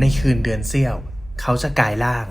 ในคืนเดือนเสี้ยว เขาจะกลายร่าง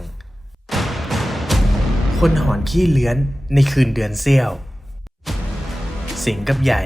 คนหอนขี้เลื้อนในคืนเดือนเสี้ยว สิงกับใหญ่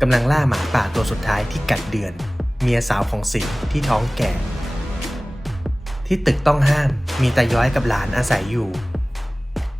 กำลังล่าหมาป่าตัวสุดท้ายที่กัดเดือน เมียสาวของสิงที่ท้องแก่ ที่ตึกต้องห้ามมีตาย้อยกับหลานอาศัยอยู่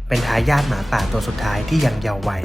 เป็นทายาทหมาป่าตัวสุดท้ายที่ยังเยาว์วัย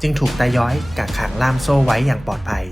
จึงถูกตาย้อยกักขังล่ามโซ่ไว้อย่างปลอดภัย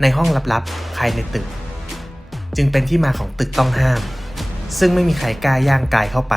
ในห้องลับๆภายในตึก จึงเป็นที่มาของตึกต้องห้าม ซึ่งไม่มีใครกล้าย่างกายเข้าไป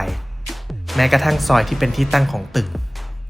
แม้กระทั่งซอยที่เป็นที่ตั้งของตึก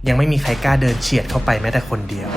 ยังไม่มีใครกล้าเดินเฉียดเข้าไปแม้แต่คนเดียว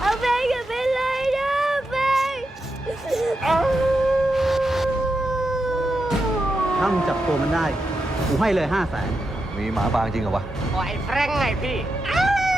เอาแบงอย่าเป็นไรนะแบงถ้ามึงจับตัวมันได้ กูให้เลยห้าแสนมีหมาบางจริงเหรอวะปล่อยแฟรงค์ไงพี่หาไ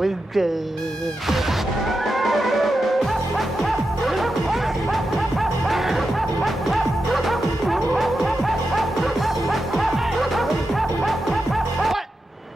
ม่เจอ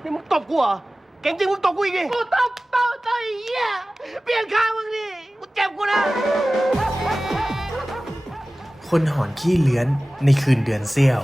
นี่มึงตบกูเหรอเก่งจริงมึง คนหอนขี้เลื้อนในคืนเดือนเสี้ยว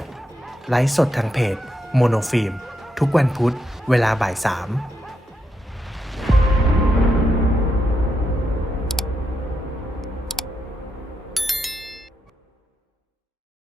ไลฟ์สดทางเพจ โมโนฟิล์ม ทุกวันพุธ เวลาบ่ายสาม